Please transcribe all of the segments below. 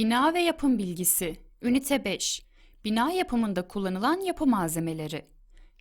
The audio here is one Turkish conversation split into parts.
Bina ve yapım bilgisi. Ünite 5. Bina yapımında kullanılan yapı malzemeleri.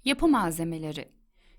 Yapı malzemeleri.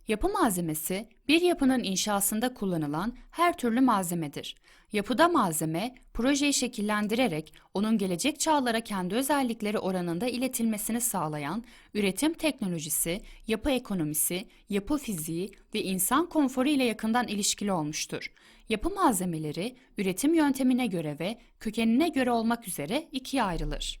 Yapı malzemesi, bir yapının inşasında kullanılan her türlü malzemedir. Yapıda malzeme, projeyi şekillendirerek onun gelecek çağlara kendi özellikleri oranında iletilmesini sağlayan üretim teknolojisi, yapı ekonomisi, yapı fiziği ve insan konforu ile yakından ilişkili olmuştur. Yapı malzemeleri, üretim yöntemine göre ve kökenine göre olmak üzere ikiye ayrılır.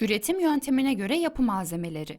Üretim yöntemine göre yapı malzemeleri.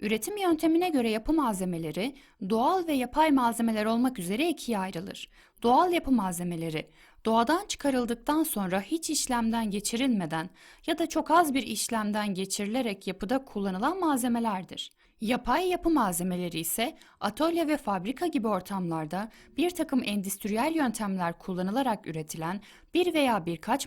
Üretim yöntemine göre yapı malzemeleri doğal ve yapay malzemeler olmak üzere ikiye ayrılır. Doğal yapı malzemeleri doğadan çıkarıldıktan sonra hiç işlemden geçirilmeden ya da çok az bir işlemden geçirilerek yapıda kullanılan malzemelerdir. Yapay yapı malzemeleri ise atölye ve fabrika gibi ortamlarda bir takım endüstriyel yöntemler kullanılarak üretilen bir veya birkaç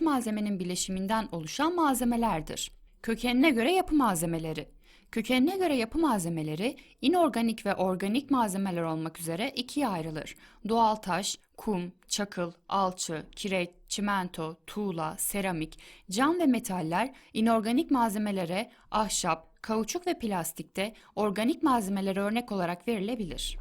malzemenin bileşiminden oluşan malzemelerdir. Kökenine göre yapı malzemeleri Kökenine göre yapı malzemeleri inorganik ve organik malzemeler olmak üzere ikiye ayrılır. Doğal taş, kum, çakıl, alçı, kireç, çimento, tuğla, seramik, cam ve metaller inorganik malzemelere ahşap, kauçuk ve plastikte organik malzemelere örnek olarak verilebilir.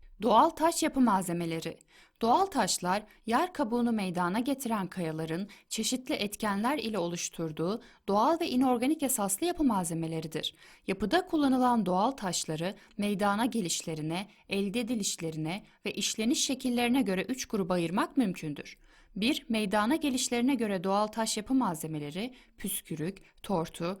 Doğal taş yapı malzemeleri. Doğal taşlar, yer kabuğunu meydana getiren kayaların çeşitli etkenler ile oluşturduğu doğal ve inorganik esaslı yapı malzemeleridir. Yapıda kullanılan doğal taşları meydana gelişlerine, elde edilişlerine ve işleniş şekillerine göre üç gruba ayırmak mümkündür. 1. Meydana gelişlerine göre doğal taş yapı malzemeleri, püskürük, tortu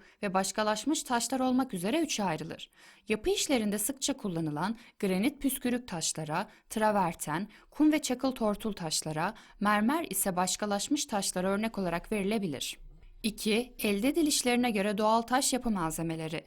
ve başkalaşmış taşlar olmak üzere üçe ayrılır. Yapı işlerinde sıkça kullanılan granit püskürük taşlara, traverten, kum ve çakıl tortul taşlara, mermer ise başkalaşmış taşlara örnek olarak verilebilir. 2. Elde edilişlerine göre doğal taş yapı malzemeleri.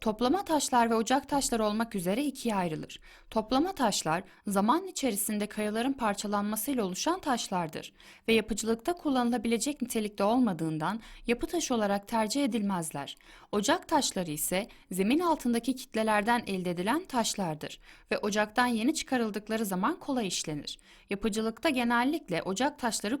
Toplama taşlar ve ocak taşları olmak üzere ikiye ayrılır. Toplama taşlar zaman içerisinde kayaların parçalanmasıyla oluşan taşlardır ve yapıcılıkta kullanılabilecek nitelikte olmadığından yapı taşı olarak tercih edilmezler. Ocak taşları ise zemin altındaki kitlelerden elde edilen taşlardır ve ocaktan yeni çıkarıldıkları zaman kolay işlenir. Yapıcılıkta genellikle ocak taşları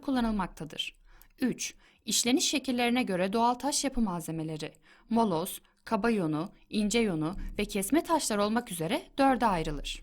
kullanılmaktadır. 3. İşleniş şekillerine göre doğal taş yapı malzemeleri. Moloz, kaba yonu, ince yonu ve kesme taşlar olmak üzere dörde ayrılır.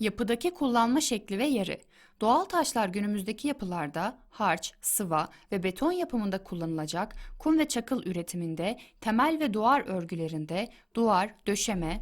Yapıdaki kullanma şekli ve yeri. Doğal taşlar günümüzdeki yapılarda harç, sıva ve beton yapımında kullanılacak kum ve çakıl üretiminde, temel ve duvar örgülerinde, duvar, döşeme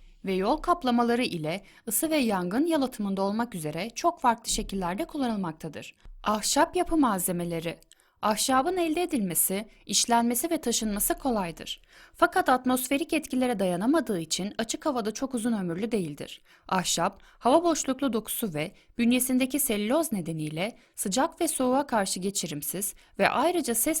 ve yol kaplamaları ile ısı ve yangın yalıtımında olmak üzere çok farklı şekillerde kullanılmaktadır. Ahşap yapı malzemeleri Ahşabın elde edilmesi, işlenmesi ve taşınması kolaydır. Fakat atmosferik etkilere dayanamadığı için açık havada çok uzun ömürlü değildir. Ahşap, hava boşluklu dokusu ve bünyesindeki selüloz nedeniyle sıcak ve soğuğa karşı geçirimsiz ve ayrıca ses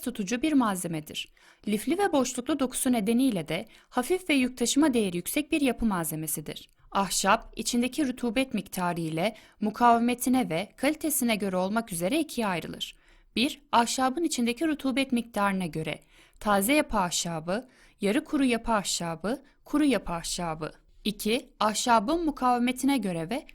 tutucu bir malzemedir. Lifli ve boşluklu dokusu nedeniyle de hafif ve yük taşıma değeri yüksek bir yapı malzemesidir. Ahşap, içindeki rutubet miktarı ile mukavemetine ve kalitesine göre olmak üzere ikiye ayrılır. 1. Ahşabın içindeki rutubet miktarına göre taze yapı ahşabı, yarı kuru yapı ahşabı, kuru yapı ahşabı. 2. Ahşabın mukavemetine göre ve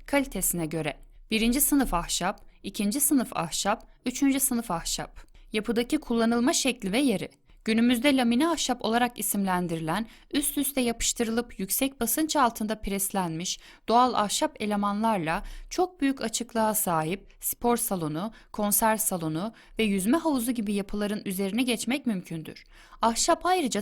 kalitesine göre. 1. sınıf ahşap, 2. sınıf ahşap, 3. sınıf ahşap. Yapıdaki kullanılma şekli ve yeri. Günümüzde lamine ahşap olarak isimlendirilen, üst üste yapıştırılıp yüksek basınç altında preslenmiş doğal ahşap elemanlarla çok büyük açıklığa sahip spor salonu, konser salonu ve yüzme havuzu gibi yapıların üzerine geçmek mümkündür. Ahşap ayrıca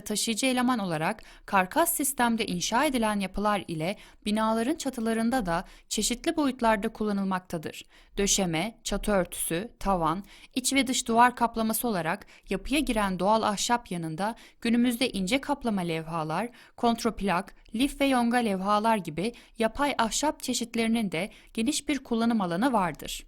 taşıyıcı eleman olarak karkas sistemde inşa edilen yapılar ile binaların çatılarında da çeşitli boyutlarda kullanılmaktadır. Döşeme, çatı örtüsü, tavan, iç ve dış duvar kaplaması olarak yapıya giren doğal ahşap yanında günümüzde ince kaplama levhalar, kontroplak, lif ve yonga levhalar gibi yapay ahşap çeşitlerinin de geniş bir kullanım alanı vardır.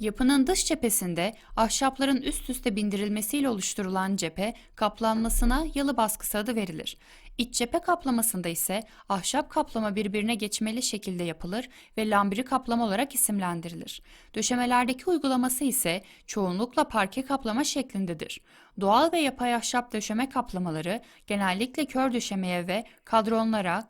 Yapının dış cephesinde ahşapların üst üste bindirilmesiyle oluşturulan cephe kaplanmasına yalı baskısı adı verilir. İç cephe kaplamasında ise ahşap kaplama birbirine geçmeli şekilde yapılır ve lambiri kaplama olarak isimlendirilir. Döşemelerdeki uygulaması ise çoğunlukla parke kaplama şeklindedir. Doğal ve yapay ahşap döşeme kaplamaları genellikle kör döşemeye ve kadronlara,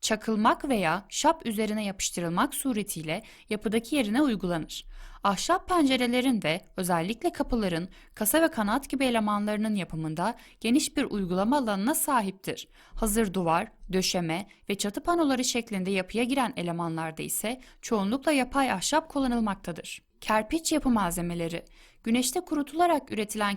çakılmak veya şap üzerine yapıştırılmak suretiyle yapıdaki yerine uygulanır. Ahşap pencerelerin ve özellikle kapıların kasa ve kanat gibi elemanlarının yapımında geniş bir uygulama alanına sahiptir. Hazır duvar, döşeme ve çatı panoları şeklinde yapıya giren elemanlarda ise çoğunlukla yapay ahşap kullanılmaktadır. Kerpiç yapı malzemeleri Güneşte kurutularak üretilen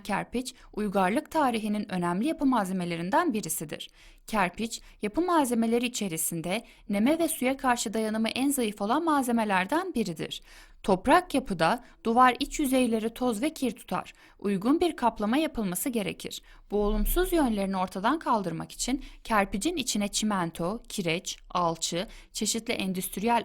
kerpiç, uygarlık tarihinin önemli yapı malzemelerinden birisidir. Kerpiç, yapı malzemeleri içerisinde neme ve suya karşı dayanımı en zayıf olan malzemelerden biridir. Toprak yapıda duvar iç yüzeyleri toz ve kir tutar. Uygun bir kaplama yapılması gerekir. Bu olumsuz yönlerini ortadan kaldırmak için kerpicin içine çimento, kireç, alçı, çeşitli endüstriyel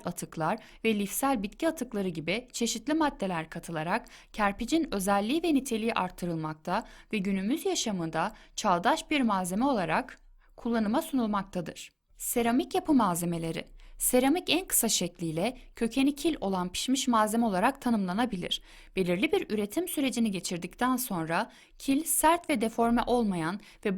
atıklar ve lifsel bitki atıkları gibi çeşitli maddeler katılarak kerpicin özelliği ve niteliği artırılmakta ve günümüz yaşamında çağdaş bir malzeme olarak kullanıma sunulmaktadır. Seramik yapı malzemeleri Seramik en kısa şekliyle kökeni kil olan pişmiş malzeme olarak tanımlanabilir. Belirli bir üretim sürecini geçirdikten sonra kil sert ve deforme olmayan ve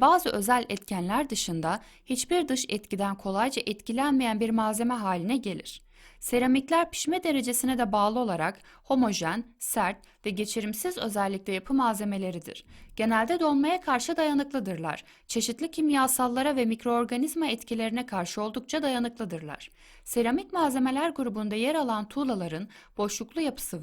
bazı özel etkenler dışında hiçbir dış etkiden kolayca etkilenmeyen bir malzeme haline gelir. Seramikler pişme derecesine de bağlı olarak homojen, sert ve geçirimsiz özellikle yapı malzemeleridir. Genelde donmaya karşı dayanıklıdırlar. Çeşitli kimyasallara ve mikroorganizma etkilerine karşı oldukça dayanıklıdırlar. Seramik malzemeler grubunda yer alan tuğlaların boşluklu yapısı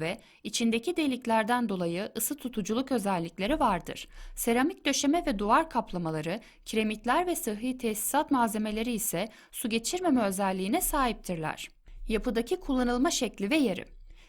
ve içindeki deliklerden dolayı ısı tutuculuk özellikleri vardır. Seramik döşeme ve duvar kaplamaları, kiremitler ve sıhhi tesisat malzemeleri ise su geçirmeme özelliğine sahiptirler. Yapıdaki kullanılma şekli ve yeri.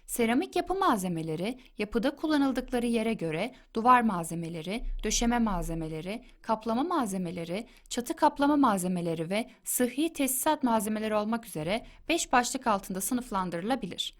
Seramik yapı malzemeleri yapıda kullanıldıkları yere göre duvar malzemeleri, döşeme malzemeleri, kaplama malzemeleri, çatı kaplama malzemeleri ve sıhhi tesisat malzemeleri olmak üzere 5 başlık altında sınıflandırılabilir.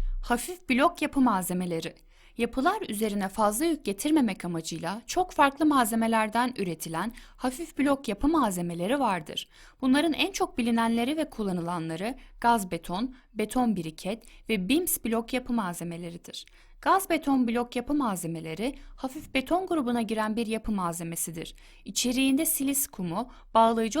Hafif blok yapı malzemeleri Yapılar üzerine fazla yük getirmemek amacıyla çok farklı malzemelerden üretilen hafif blok yapı malzemeleri vardır. Bunların en çok bilinenleri ve kullanılanları gaz beton, beton biriket ve BIMS blok yapı malzemeleridir. Gaz beton blok yapı malzemeleri hafif beton grubuna giren bir yapı malzemesidir. İçeriğinde silis kumu, bağlayıcı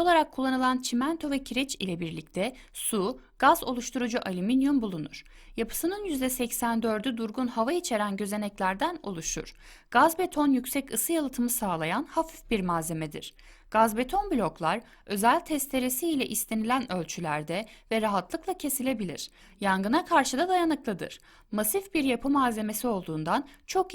olarak kullanılan çimento ve kireç ile birlikte su, gaz oluşturucu alüminyum bulunur. Yapısının %84'ü durgun hava içeren gözeneklerden oluşur. Gaz beton yüksek ısı yalıtımı sağlayan hafif bir malzemedir. Gaz beton bloklar özel testeresi ile istenilen ölçülerde ve rahatlıkla kesilebilir. Yangına karşı da dayanıklıdır. Masif bir yapı malzemesi olduğundan çok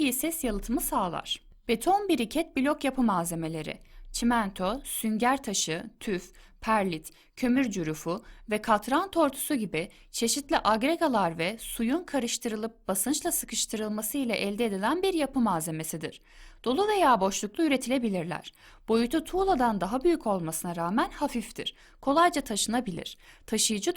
iyi ses yalıtımı sağlar. Beton biriket blok yapı malzemeleri çimento, sünger taşı, tüf, perlit, kömür cürufu ve katran tortusu gibi çeşitli agregalar ve suyun karıştırılıp basınçla sıkıştırılması ile elde edilen bir yapı malzemesidir. Dolu veya boşluklu üretilebilirler. Boyutu tuğladan daha büyük olmasına rağmen hafiftir. Kolayca taşınabilir. Taşıyıcı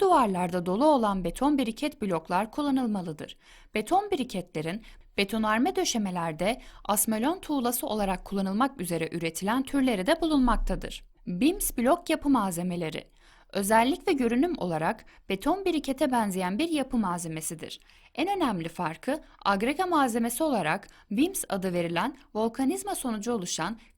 duvarlarda dolu olan beton biriket bloklar kullanılmalıdır. Beton biriketlerin betonarme döşemelerde asmelon tuğlası olarak kullanılmak üzere üretilen türleri de bulunmaktadır. BIMS blok yapı malzemeleri Özellik ve görünüm olarak beton birikete benzeyen bir yapı malzemesidir. En önemli farkı agrega malzemesi olarak BIMS adı verilen volkanizma sonucu oluşan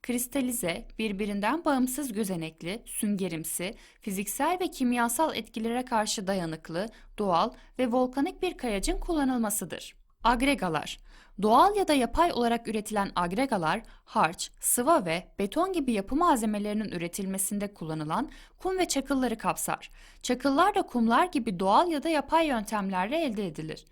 kristalize, birbirinden bağımsız gözenekli, süngerimsi, fiziksel ve kimyasal etkilere karşı dayanıklı, doğal ve volkanik bir kayacın kullanılmasıdır. Agregalar Doğal ya da yapay olarak üretilen agregalar, harç, sıva ve beton gibi yapı malzemelerinin üretilmesinde kullanılan kum ve çakılları kapsar. Çakıllar da kumlar gibi doğal ya da yapay yöntemlerle elde edilir.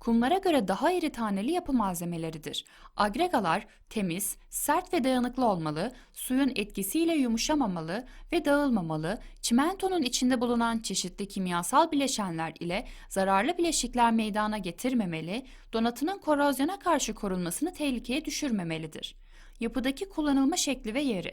Kumlara göre daha iri taneli yapı malzemeleridir. Agregalar temiz, sert ve dayanıklı olmalı, suyun etkisiyle yumuşamamalı ve dağılmamalı, çimentonun içinde bulunan çeşitli kimyasal bileşenler ile zararlı bileşikler meydana getirmemeli, donatının korozyona karşı korunmasını tehlikeye düşürmemelidir. Yapıdaki kullanılma şekli ve yeri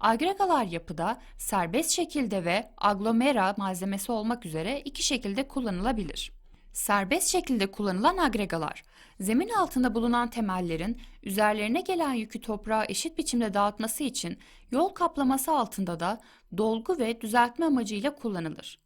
Agregalar yapıda serbest şekilde ve aglomera malzemesi olmak üzere iki şekilde kullanılabilir. Serbest şekilde kullanılan agregalar, zemin altında bulunan temellerin üzerlerine gelen yükü toprağa eşit biçimde dağıtması için yol kaplaması altında da dolgu ve düzeltme amacıyla kullanılır.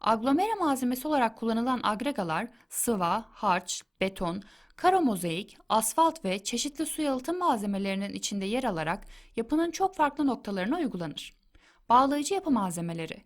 Aglomera malzemesi olarak kullanılan agregalar sıva, harç, beton, kara mozaik, asfalt ve çeşitli su yalıtım malzemelerinin içinde yer alarak yapının çok farklı noktalarına uygulanır. Bağlayıcı yapı malzemeleri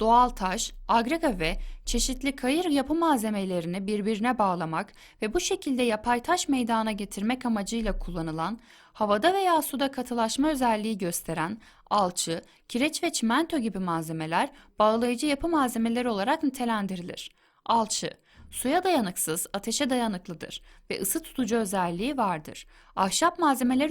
doğal taş, agrega ve çeşitli kayır yapı malzemelerini birbirine bağlamak ve bu şekilde yapay taş meydana getirmek amacıyla kullanılan, havada veya suda katılaşma özelliği gösteren alçı, kireç ve çimento gibi malzemeler bağlayıcı yapı malzemeleri olarak nitelendirilir. Alçı, suya dayanıksız, ateşe dayanıklıdır ve ısı tutucu özelliği vardır. Ahşap malzemeler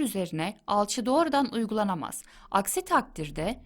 üzerine alçı doğrudan uygulanamaz. Aksi takdirde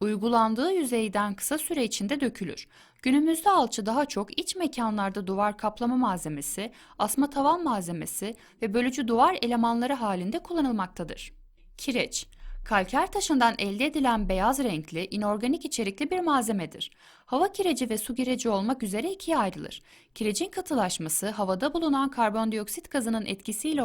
uygulandığı yüzeyden kısa süre içinde dökülür. Günümüzde alçı daha çok iç mekanlarda duvar kaplama malzemesi, asma tavan malzemesi ve bölücü duvar elemanları halinde kullanılmaktadır. Kireç Kalker taşından elde edilen beyaz renkli, inorganik içerikli bir malzemedir. Hava kireci ve su kireci olmak üzere ikiye ayrılır. Kirecin katılaşması havada bulunan karbondioksit gazının etkisiyle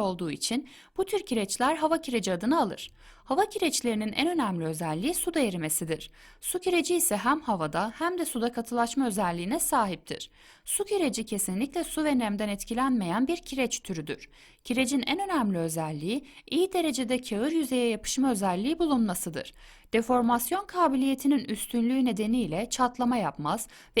olduğu için bu tür kireçler hava kireci adını alır. Hava kireçlerinin en önemli özelliği suda erimesidir. Su kireci ise hem havada hem de suda katılaşma özelliğine sahiptir. Su kireci kesinlikle su ve nemden etkilenmeyen bir kireç türüdür. Kirecin en önemli özelliği iyi derecede kağır yüzeye yapışma özelliği bulunmasıdır. Deformasyon kabiliyetinin üstünlüğü nedeniyle çatlama yapmaz ve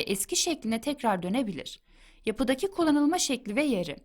eski şekline tekrar dönebilir. Yapıdaki kullanılma şekli ve yeri.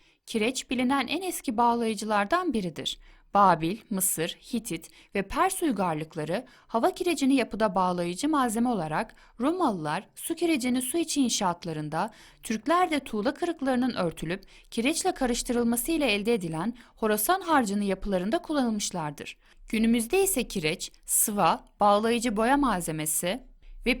Kireç bilinen en eski bağlayıcılardan biridir. Babil, Mısır, Hitit ve Pers uygarlıkları hava kirecini yapıda bağlayıcı malzeme olarak Romalılar su kirecini su içi inşaatlarında, Türkler de tuğla kırıklarının örtülüp kireçle karıştırılması ile elde edilen Horasan harcını yapılarında kullanılmışlardır. Günümüzde ise kireç, sıva, bağlayıcı boya malzemesi ve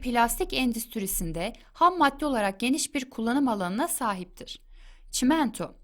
plastik endüstrisinde ham madde olarak geniş bir kullanım alanına sahiptir. Çimento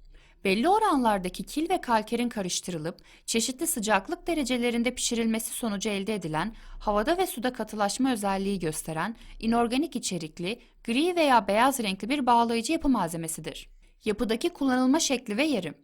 Belli oranlardaki kil ve kalkerin karıştırılıp çeşitli sıcaklık derecelerinde pişirilmesi sonucu elde edilen havada ve suda katılaşma özelliği gösteren inorganik içerikli gri veya beyaz renkli bir bağlayıcı yapı malzemesidir. Yapıdaki kullanılma şekli ve yeri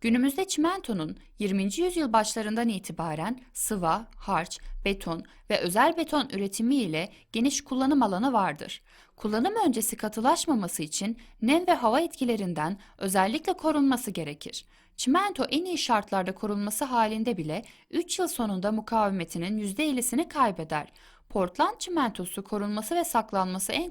Günümüzde çimentonun 20. yüzyıl başlarından itibaren sıva, harç, beton ve özel beton üretimi ile geniş kullanım alanı vardır. Kullanım öncesi katılaşmaması için nem ve hava etkilerinden özellikle korunması gerekir. Çimento en iyi şartlarda korunması halinde bile 3 yıl sonunda mukavemetinin %50'sini kaybeder. Portland çimentosu korunması ve saklanması en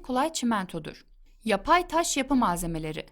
kolay çimentodur. Yapay taş yapı malzemeleri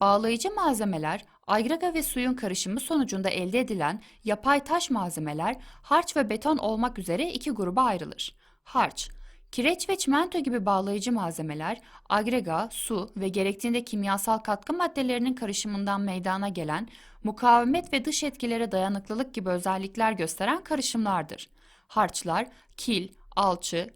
Bağlayıcı malzemeler, agrega ve suyun karışımı sonucunda elde edilen yapay taş malzemeler harç ve beton olmak üzere iki gruba ayrılır. Harç, kireç ve çimento gibi bağlayıcı malzemeler, agrega, su ve gerektiğinde kimyasal katkı maddelerinin karışımından meydana gelen mukavemet ve dış etkilere dayanıklılık gibi özellikler gösteren karışımlardır. Harçlar, kil, alçı,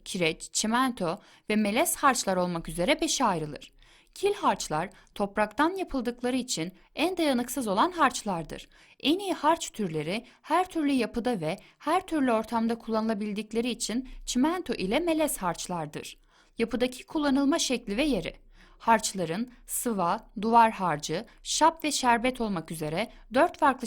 kireç, çimento ve melez harçlar olmak üzere beşe ayrılır. Kil harçlar topraktan yapıldıkları için en dayanıksız olan harçlardır. En iyi harç türleri her türlü yapıda ve her türlü ortamda kullanılabildikleri için çimento ile melez harçlardır. Yapıdaki kullanılma şekli ve yeri harçların sıva, duvar harcı, şap ve şerbet olmak üzere dört farklı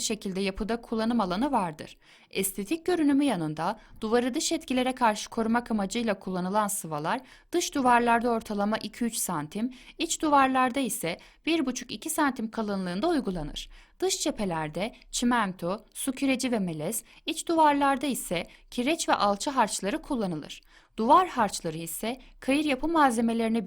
şekilde yapıda kullanım alanı vardır. Estetik görünümü yanında duvarı dış etkilere karşı korumak amacıyla kullanılan sıvalar dış duvarlarda ortalama 2-3 santim, iç duvarlarda ise 1,5-2 santim kalınlığında uygulanır. Dış cephelerde çimento, su küreci ve melez, iç duvarlarda ise kireç ve alçı harçları kullanılır. Duvar harçları ise kayır yapı malzemelerini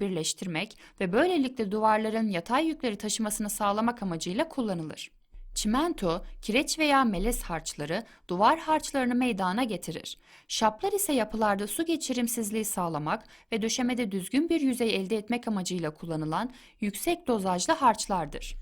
birleştirmek ve böylelikle duvarların yatay yükleri taşımasını sağlamak amacıyla kullanılır. Çimento, kireç veya melez harçları duvar harçlarını meydana getirir. Şaplar ise yapılarda su geçirimsizliği sağlamak ve döşemede düzgün bir yüzey elde etmek amacıyla kullanılan yüksek dozajlı harçlardır.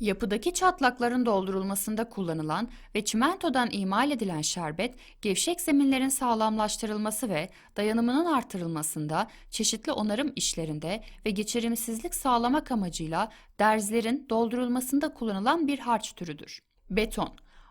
Yapıdaki çatlakların doldurulmasında kullanılan ve çimentodan imal edilen şerbet, gevşek zeminlerin sağlamlaştırılması ve dayanımının artırılmasında, çeşitli onarım işlerinde ve geçirimsizlik sağlamak amacıyla derzlerin doldurulmasında kullanılan bir harç türüdür. Beton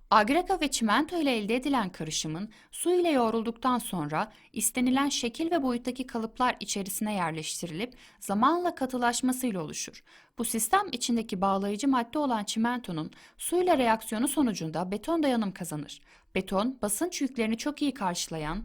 Agrega ve çimento ile elde edilen karışımın su ile yoğrulduktan sonra istenilen şekil ve boyuttaki kalıplar içerisine yerleştirilip zamanla katılaşmasıyla oluşur. Bu sistem içindeki bağlayıcı madde olan çimentonun suyla reaksiyonu sonucunda beton dayanım kazanır. Beton, basınç yüklerini çok iyi karşılayan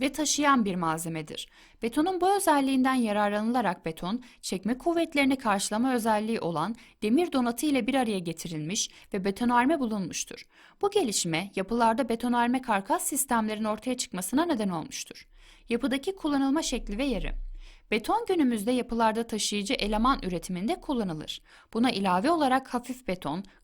ve taşıyan bir malzemedir. Betonun bu özelliğinden yararlanılarak beton, çekme kuvvetlerini karşılama özelliği olan demir donatı ile bir araya getirilmiş ve betonarme bulunmuştur. Bu gelişme yapılarda betonarme karkas sistemlerin ortaya çıkmasına neden olmuştur. Yapıdaki kullanılma şekli ve yeri Beton günümüzde yapılarda taşıyıcı eleman üretiminde kullanılır. Buna ilave olarak hafif beton,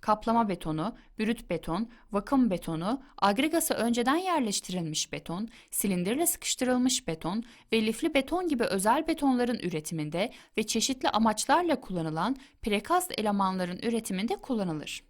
kaplama betonu, brüt beton, vakum betonu, agregası önceden yerleştirilmiş beton, silindirle sıkıştırılmış beton ve lifli beton gibi özel betonların üretiminde ve çeşitli amaçlarla kullanılan prekast elemanların üretiminde kullanılır.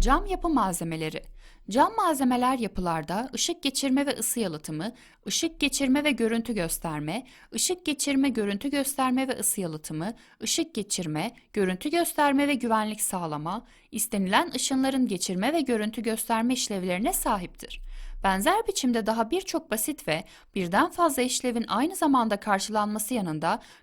Cam yapı malzemeleri. Cam malzemeler yapılarda ışık geçirme ve ısı yalıtımı, ışık geçirme ve görüntü gösterme, ışık geçirme, görüntü gösterme ve ısı yalıtımı, ışık geçirme, görüntü gösterme ve güvenlik sağlama, istenilen ışınların geçirme ve görüntü gösterme işlevlerine sahiptir. Benzer biçimde daha birçok basit ve birden fazla işlevin aynı zamanda karşılanması yanında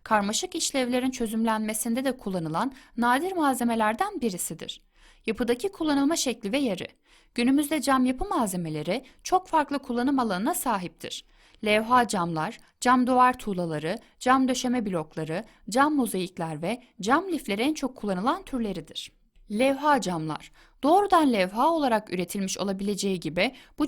karmaşık işlevlerin çözümlenmesinde de kullanılan nadir malzemelerden birisidir. Yapıdaki kullanılma şekli ve yeri. Günümüzde cam yapı malzemeleri çok farklı kullanım alanına sahiptir. Levha camlar, cam duvar tuğlaları, cam döşeme blokları, cam mozaikler ve cam lifleri en çok kullanılan türleridir. Levha camlar. Doğrudan levha olarak üretilmiş olabileceği gibi bu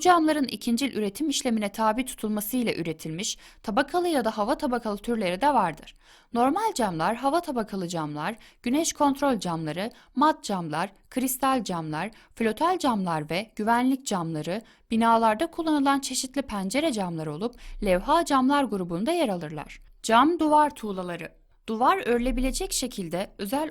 camların ikincil üretim işlemine tabi tutulması ile üretilmiş tabakalı ya da hava tabakalı türleri de vardır. Normal camlar, hava tabakalı camlar, güneş kontrol camları, mat camlar, kristal camlar, flotel camlar ve güvenlik camları binalarda kullanılan çeşitli pencere camları olup levha camlar grubunda yer alırlar. Cam duvar tuğlaları Duvar örülebilecek şekilde özel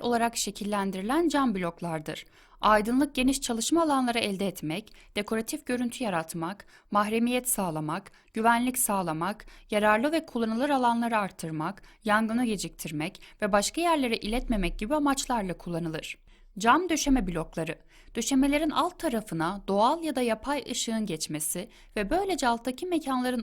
olarak şekillendirilen cam bloklardır. Aydınlık geniş çalışma alanları elde etmek, dekoratif görüntü yaratmak, mahremiyet sağlamak, güvenlik sağlamak, yararlı ve kullanılır alanları arttırmak, yangını geciktirmek ve başka yerlere iletmemek gibi amaçlarla kullanılır. Cam döşeme blokları. Döşemelerin alt tarafına doğal ya da yapay ışığın geçmesi ve böylece alttaki mekanların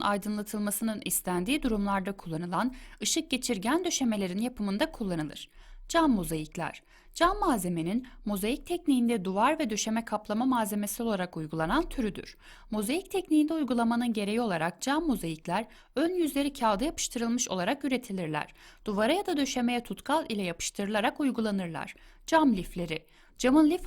aydınlatılmasının istendiği durumlarda kullanılan ışık geçirgen döşemelerin yapımında kullanılır. Cam mozaikler. Cam malzemenin mozaik tekniğinde duvar ve döşeme kaplama malzemesi olarak uygulanan türüdür. Mozaik tekniğinde uygulamanın gereği olarak cam mozaikler ön yüzleri kağıda yapıştırılmış olarak üretilirler. Duvara ya da döşemeye tutkal ile yapıştırılarak uygulanırlar. Cam lifleri. Camın lif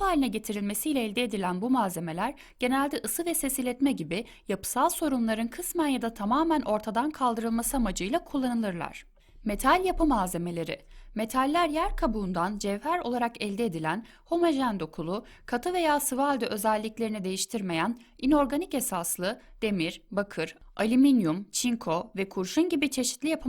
haline getirilmesiyle elde edilen bu malzemeler genelde ısı ve ses iletme gibi yapısal sorunların kısmen ya da tamamen ortadan kaldırılması amacıyla kullanılırlar. Metal yapı malzemeleri. Metaller yer kabuğundan cevher olarak elde edilen homojen dokulu, katı veya sıvı halde özelliklerini değiştirmeyen inorganik esaslı demir, bakır, alüminyum, çinko ve kurşun gibi çeşitli yapı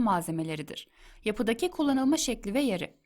malzemeleridir. Yapıdaki kullanılma şekli ve yeri.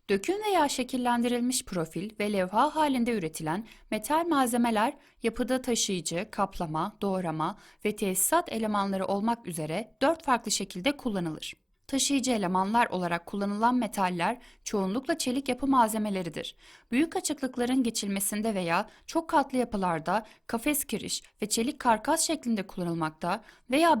Döküm veya şekillendirilmiş profil ve levha halinde üretilen metal malzemeler yapıda taşıyıcı, kaplama, doğrama ve tesisat elemanları olmak üzere dört farklı şekilde kullanılır. Taşıyıcı elemanlar olarak kullanılan metaller çoğunlukla çelik yapı malzemeleridir. Büyük açıklıkların geçilmesinde veya çok katlı yapılarda kafes kiriş ve çelik karkas şeklinde kullanılmakta veya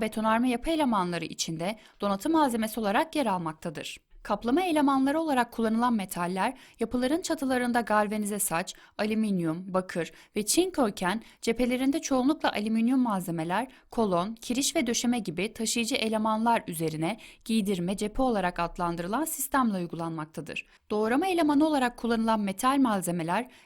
betonarme yapı elemanları içinde donatı malzemesi olarak yer almaktadır. Kaplama elemanları olarak kullanılan metaller yapıların çatılarında galvanize saç, alüminyum, bakır ve çinko iken cephelerinde çoğunlukla alüminyum malzemeler, kolon, kiriş ve döşeme gibi taşıyıcı elemanlar üzerine giydirme cephe olarak adlandırılan sistemle uygulanmaktadır. Doğrama elemanı olarak kullanılan metal malzemeler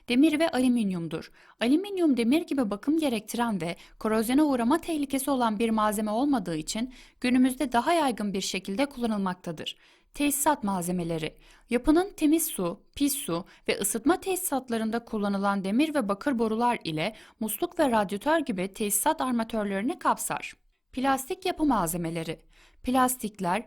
demir ve alüminyumdur. Alüminyum demir gibi bakım gerektiren ve korozyona uğrama tehlikesi olan bir malzeme olmadığı için günümüzde daha yaygın bir şekilde kullanılmaktadır. Tesisat malzemeleri. Yapının temiz su, pis su ve ısıtma tesisatlarında kullanılan demir ve bakır borular ile musluk ve radyatör gibi tesisat armatörlerini kapsar. Plastik yapı malzemeleri. Plastikler,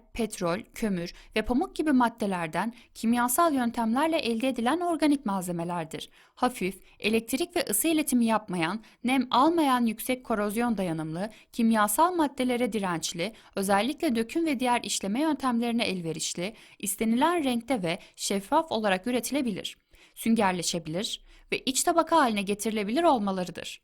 petrol, kömür ve pamuk gibi maddelerden kimyasal yöntemlerle elde edilen organik malzemelerdir. Hafif, elektrik ve ısı iletimi yapmayan, nem almayan yüksek korozyon dayanımlı, kimyasal maddelere dirençli, özellikle döküm ve diğer işleme yöntemlerine elverişli, istenilen renkte ve şeffaf olarak üretilebilir. Süngerleşebilir ve iç tabaka haline getirilebilir olmalarıdır.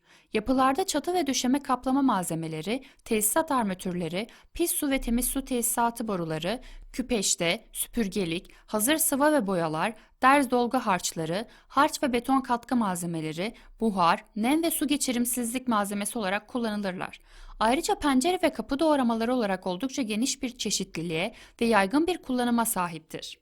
Yapılarda çatı ve döşeme kaplama malzemeleri, tesisat armatürleri, pis su ve temiz su tesisatı boruları, küpeşte, süpürgelik, hazır sıva ve boyalar, derz dolgu harçları, harç ve beton katkı malzemeleri, buhar, nem ve su geçirimsizlik malzemesi olarak kullanılırlar. Ayrıca pencere ve kapı doğramaları olarak oldukça geniş bir çeşitliliğe ve yaygın bir kullanıma sahiptir.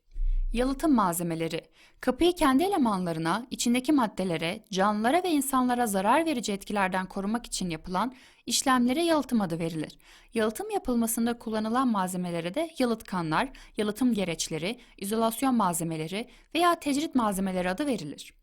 Yalıtım malzemeleri. Kapıyı kendi elemanlarına, içindeki maddelere, canlılara ve insanlara zarar verici etkilerden korumak için yapılan işlemlere yalıtım adı verilir. Yalıtım yapılmasında kullanılan malzemelere de yalıtkanlar, yalıtım gereçleri, izolasyon malzemeleri veya tecrit malzemeleri adı verilir.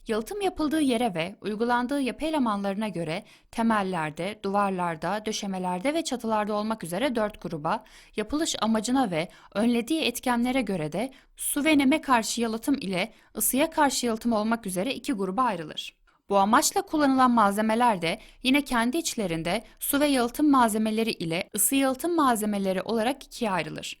Yalıtım yapıldığı yere ve uygulandığı yapı elemanlarına göre temellerde, duvarlarda, döşemelerde ve çatılarda olmak üzere dört gruba, yapılış amacına ve önlediği etkenlere göre de su ve neme karşı yalıtım ile ısıya karşı yalıtım olmak üzere iki gruba ayrılır. Bu amaçla kullanılan malzemeler de yine kendi içlerinde su ve yalıtım malzemeleri ile ısı yalıtım malzemeleri olarak ikiye ayrılır.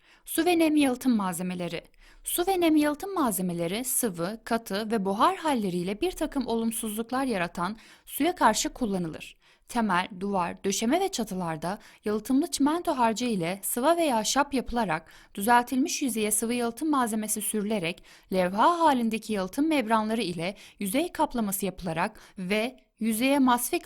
Su ve nem yalıtım malzemeleri Su ve nem yalıtım malzemeleri sıvı, katı ve buhar halleriyle bir takım olumsuzluklar yaratan suya karşı kullanılır. Temel, duvar, döşeme ve çatılarda yalıtımlı çimento harcı ile sıva veya şap yapılarak düzeltilmiş yüzeye sıvı yalıtım malzemesi sürülerek levha halindeki yalıtım membranları ile yüzey kaplaması yapılarak ve yüzeye masfik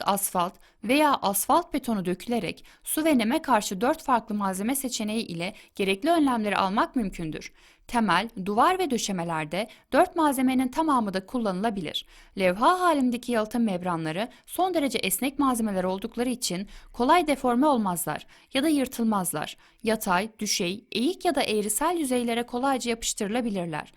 asfalt veya asfalt betonu dökülerek su ve neme karşı dört farklı malzeme seçeneği ile gerekli önlemleri almak mümkündür. Temel, duvar ve döşemelerde dört malzemenin tamamı da kullanılabilir. Levha halindeki yalıtım membranları son derece esnek malzemeler oldukları için kolay deforme olmazlar ya da yırtılmazlar. Yatay, düşey, eğik ya da eğrisel yüzeylere kolayca yapıştırılabilirler.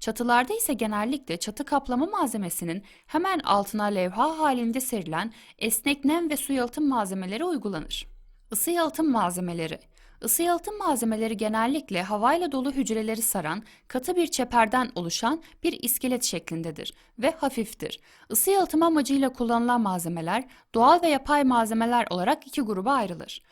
Çatılarda ise genellikle çatı kaplama malzemesinin hemen altına levha halinde serilen esnek nem ve su yalıtım malzemeleri uygulanır. Isı yalıtım malzemeleri Isı yalıtım malzemeleri genellikle havayla dolu hücreleri saran katı bir çeperden oluşan bir iskelet şeklindedir ve hafiftir. Isı yalıtım amacıyla kullanılan malzemeler doğal ve yapay malzemeler olarak iki gruba ayrılır.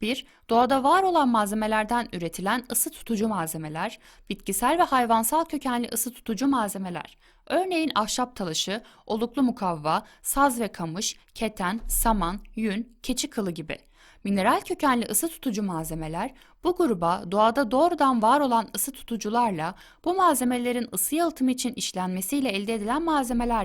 1. Doğada var olan malzemelerden üretilen ısı tutucu malzemeler, bitkisel ve hayvansal kökenli ısı tutucu malzemeler. Örneğin ahşap talışı, oluklu mukavva, saz ve kamış, keten, saman, yün, keçi kılı gibi. Mineral kökenli ısı tutucu malzemeler bu gruba doğada doğrudan var olan ısı tutucularla bu malzemelerin ısı yalıtımı için işlenmesiyle elde edilen malzemeler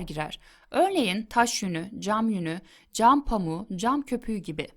girer. Örneğin taş yünü, cam yünü, cam pamuğu, cam köpüğü gibi.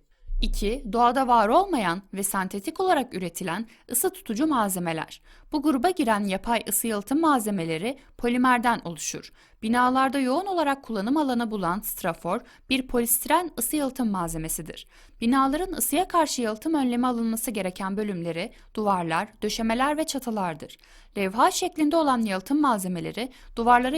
2. Doğada var olmayan ve sentetik olarak üretilen ısı tutucu malzemeler. Bu gruba giren yapay ısı yalıtım malzemeleri polimerden oluşur. Binalarda yoğun olarak kullanım alanı bulan strafor bir polistiren ısı yalıtım malzemesidir. Binaların ısıya karşı yalıtım önlemi alınması gereken bölümleri duvarlar, döşemeler ve çatılardır. Levha şeklinde olan yalıtım malzemeleri duvarlara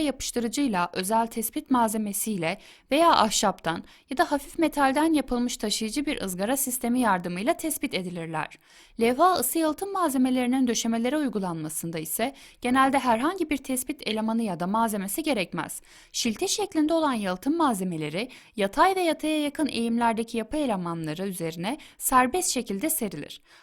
yapıştırıcıyla özel tespit malzemesiyle veya ahşaptan ya da hafif metalden yapılmış taşıyıcı bir ızgara sistemi yardımıyla tespit edilirler. Levha ısı yalıtım malzemelerinin döşemelere uygulanmasında ise genelde herhangi bir tespit elemanı ya da malzemesi gerekmez. Şilte şeklinde olan yalıtım malzemeleri yatay ve yataya yakın eğimlerdeki yapı elemanları üzerine serbest şekilde serilir.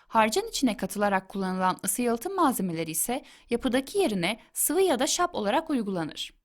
Harcın içine katılarak kullanılan ısı yalıtım malzemeleri ise yapıdaki yerine sıvı ya da şap olarak uygulanır.